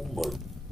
Oh my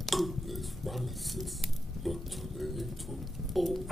goodness, Ramissis, you're turning into oh.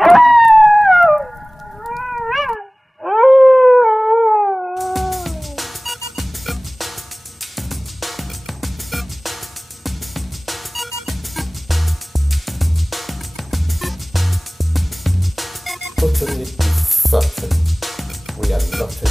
we are not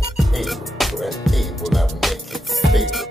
totally unable to enable make it stable.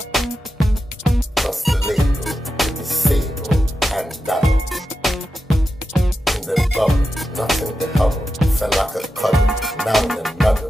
Plus the label to disable and double. In the bubble, not in the fell like a cuddle, now another.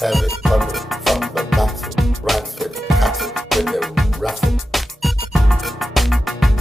Heavy bubble from the battle, rhymes with cattle with the raffle.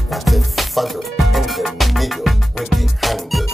That is fuddle in the middle with the handle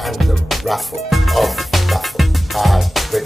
and the raffle of baffle. The the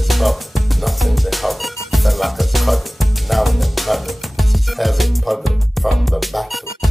the not in the hubble. Fell like a cuddle, now in a muddle. Heavy puddle the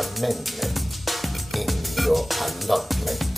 amendment in your allotment.